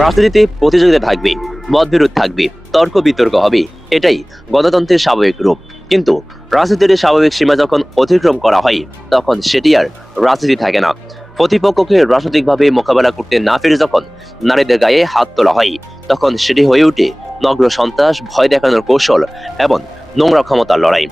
রাজনীতিতে প্রতিযোগিতা থাকবে, মতবিরোধ থাকবে, তর্ক বিতর্ক হবে, এটাই গণতন্ত্রের স্বাভাবিক রূপ। কিন্তু রাজনীতির স্বাভাবিক সীমা যখন অতিক্রম করা হয়, তখন সেটি আর রাজনীতি থাকে না। প্রতিপক্ষকে রাজনৈতিকভাবে মোকাবেলা করতে না পেরে যখন নারীদের গায়ে হাত তোলা হয়, তখন সেটি হয়ে ওঠে নগ্ন সন্ত্রাস, ভয় দেখানোর কৌশল এবং নোংরা ক্ষমতার লড়াই।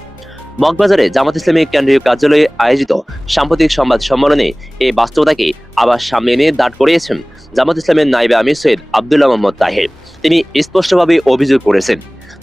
মগবাজারে জামাত ইসলামী কেন্দ্রীয় কার্যালয়ে আয়োজিত সাম্প্রতিক সংবাদ সম্মেলনে এই বাস্তবতাকে আবার সামনে এনে দাঁড় করিয়েছেন জামাত ইসলামের নাইবে আমির সৈয়দ আবদুল্লাহ মোহাম্মদ তাহের। তিনি স্পষ্টভাবে অভিযোগ করেছেন,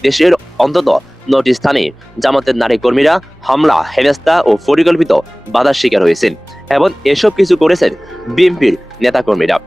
দেশের অন্তত নটি স্থানে জামাতের নারী কর্মীরা হামলা হেনস্তা ও পরিকল্পিত বাধার শিকার হয়েছেন এবং এসব কিছু করেছেন বিএনপির নেতাকর্মীরা।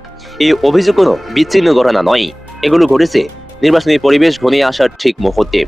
এই অভিযোগ কোনো বিচ্ছিন্ন ঘটনা নয়, এগুলো ঘটেছে নির্বাচনী পরিবেশ ঘনিয়ে আসার ঠিক মুহূর্তে।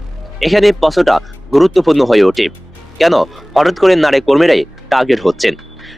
এখানে প্রশ্নটা গুরুত্বপূর্ণ হয়ে ওঠে। কেন হঠাৎ করে নারী কর্মীরাই টার্গেট হচ্ছেন?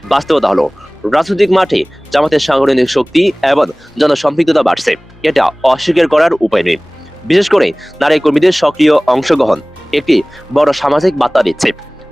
বাস্তবতা হলো, রাজনৈতিক মাঠে জামাতের সাংগঠনিক শক্তি এবং জনসম্পৃক্ততা বাড়ছে। এটা অস্বীকার করার উপায় নেই। বিশেষ করে নারী কর্মীদের সক্রিয় অংশগ্রহণ একটি বড় সামাজিক বার্তা দিচ্ছে।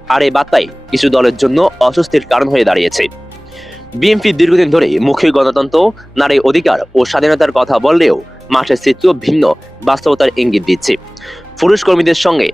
আর এই বার্তাই কিছু দলের জন্য অস্বস্তির কারণ হয়ে দাঁড়িয়েছে। বিএনপি দীর্ঘদিন ধরে মুখে গণতন্ত্র, নারী অধিকার ও স্বাধীনতার কথা বললেও মাঠের চিত্র ভিন্ন বাস্তবতার ইঙ্গিত দিচ্ছে। পুরুষ কর্মীদের সঙ্গে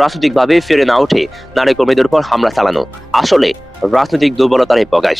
রাজনৈতিকভাবে ফিরে না উঠে নারী কর্মীদের উপর হামলা চালানো আসলে রাজনৈতিক দুর্বলতার প্রকাশ।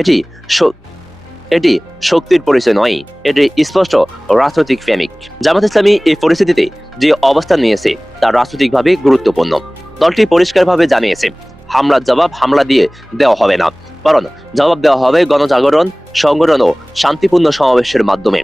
এটি এটি শক্তির পরিচয় নয়, এটি স্পষ্ট রাজনৈতিক প্রেমিক। জামাত ইসলামী এই পরিস্থিতিতে যে অবস্থান নিয়েছে তা রাজনৈতিকভাবে গুরুত্বপূর্ণ। দলটি পরিষ্কারভাবে জানিয়েছে, হামলার জবাব হামলা দিয়ে দেওয়া হবে না কারণ জবাব দেওয়া হবে গণজাগরণ, সংগঠন ও শান্তিপূর্ণ সমাবেশের মাধ্যমে।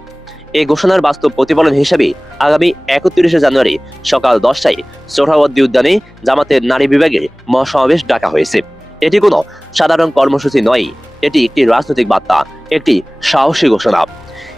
এই ঘোষণার বাস্তব প্রতিফলন হিসেবে আগামী একত্রিশে জানুয়ারি সকাল দশটায় সোহরাওয়ার্দী উদ্যানে জামাতের নারী বিভাগের মহাসমাবেশ ডাকা হয়েছে। এটি কোনো সাধারণ কর্মসূচি নয়, এটি একটি রাজনৈতিক বার্তা, একটি সাহসী ঘোষণা।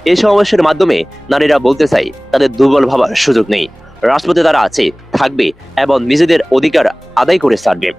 এই সমাবেশের মাধ্যমে নারীরা বলতে চাই তাদের দুর্বল ভাবার সুযোগ নেই। রাজপথে তারা আছে, থাকবে এবং নিজেদের অধিকার আদায় করে ছাড়বে।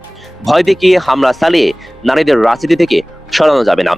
ভয় দেখিয়ে হামলা চালিয়ে নারীদের রাজনীতি থেকে সরানো যাবে না।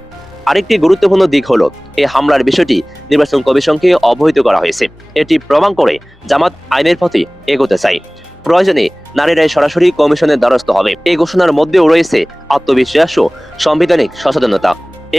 আরেকটি গুরুত্বপূর্ণ দিক হলো, এই হামলার বিষয়টি নির্বাচন কমিশনকে অবহিত করা হয়েছে। এটি প্রমাণ করে জামাত আইনের পথে এগোতে চায়। প্রয়োজনে নারীরাই সরাসরি কমিশনের দ্বারস্থ হবে। এই ঘোষণার মধ্যেও রয়েছে আত্মবিশ্বাস ও সাংবিধানিক সচেতনতা।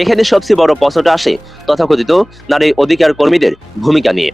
এখানে সবচেয়ে বড় প্রশ্নটা আসে তথাকথিত নারী অধিকার কর্মীদের ভূমিকা নিয়ে,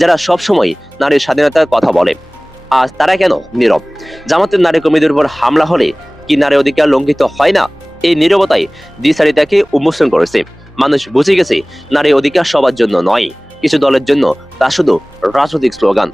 যারা সবসময় নারীর স্বাধীনতার কথা বলে। আজ তারা কেন নীরব? জামাতের নারী কর্মীদের উপর হামলা হলে কি নারী অধিকার লঙ্ঘিত হয় না? এই নীরবতাই দ্বিচারিতাকে উন্মোচন করেছে। মানুষ বুঝে গেছে, নারী অধিকার সবার জন্য নয়, কিছু দলের জন্য তা শুধু রাজনৈতিক স্লোগান।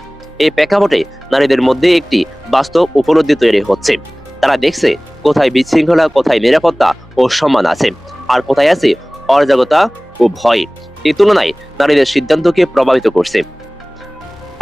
এই প্রেক্ষাপটে নারীদের মধ্যে একটি বাস্তব উপলব্ধি তৈরি হচ্ছে। তারা দেখছে কোথায় বিশৃঙ্খলা, কোথায় নিরাপত্তা ও সম্মান আছে, আর কোথায় আছে অরাজকতা ও ভয়। এই তুলনায় নারীদের সিদ্ধান্তকে প্রভাবিত করছে।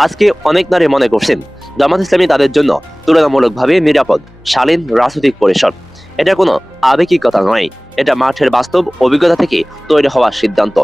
আজকে অনেক নারী মনে করছেন জামাত ইসলামী তাদের জন্য তুলনামূলকভাবে নিরাপদ, শালীন রাজনৈতিক পরিষদ এটা কোনো আবেগিক কথা নয়। এটা মাঠের বাস্তব অভিজ্ঞতা থেকে তৈরি হওয়ার সিদ্ধান্ত।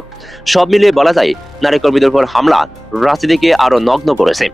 সব মিলিয়ে বলা যায় নারী কর্মীদের উপর হামলা রাজনীতিকে আরও নগ্ন করেছে।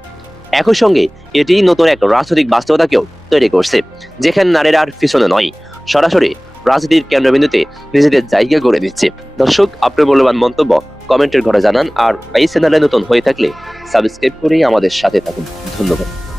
একই সঙ্গে এটি নতুন এক রাজনৈতিক বাস্তবতাকেও তৈরি করছে, যেখানে নারীরা আর পিছনে নয়। সরাসরি রাজনীতির কেন্দ্রবিন্দুতে নিজেদের জায়গা করে দিচ্ছে। দর্শক, আপনার মূল্যবান মন্তব্য কমেন্টের ঘরে জানান, আর এই চ্যানেলে নতুন হয়ে থাকলে সাবস্ক্রাইব করেই আমাদের সাথে থাকুন। ধন্যবাদ।